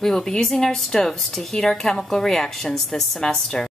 We will be using our stoves to heat our chemical reactions this semester.